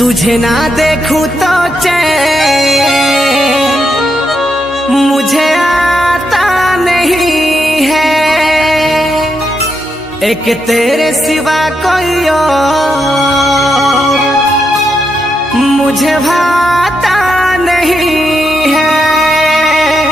तुझे ना देखूँ तो चैन। मुझे आता नहीं है। एक तेरे सिवा कोई और। मुझे भाता नहीं है।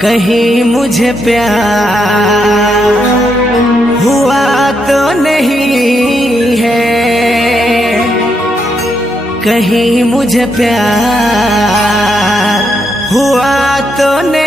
कहीं मुझे प्यार। कहीं मुझे प्यार हुआ तो नहीं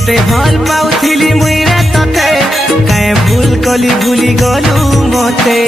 हाँ, हाँ, केते भल पाउथिली मुइरे तते। काए भूल कली, भूली गलु मते।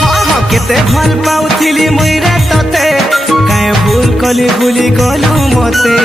हा भल पाउथिली मुइरे तते। काए भूल कली, भूली गलु मते।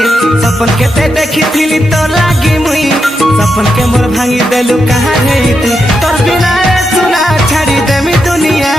सपन केते देखिथिली तो त लागी मुई। सपन के मोर भांगी देलु कहाँ रे तू तोर बिना रे सुना, छाड़ी देमी दुनिया।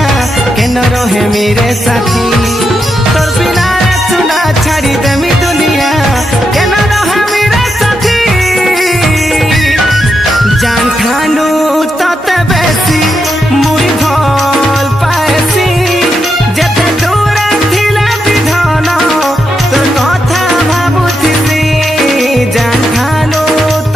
केन रहे मेरे साथी?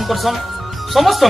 মানকে করছন সমস্ত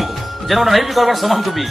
যেন নাই করবার সমান বি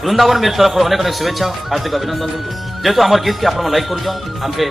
বৃন্দাবন মেয়ের তরফ অনেক অনেক শুভেচ্ছা হার্দিক অভিনন্দন যেহেতু আমার গীতকে আপনার লাইক করছেন আমাকে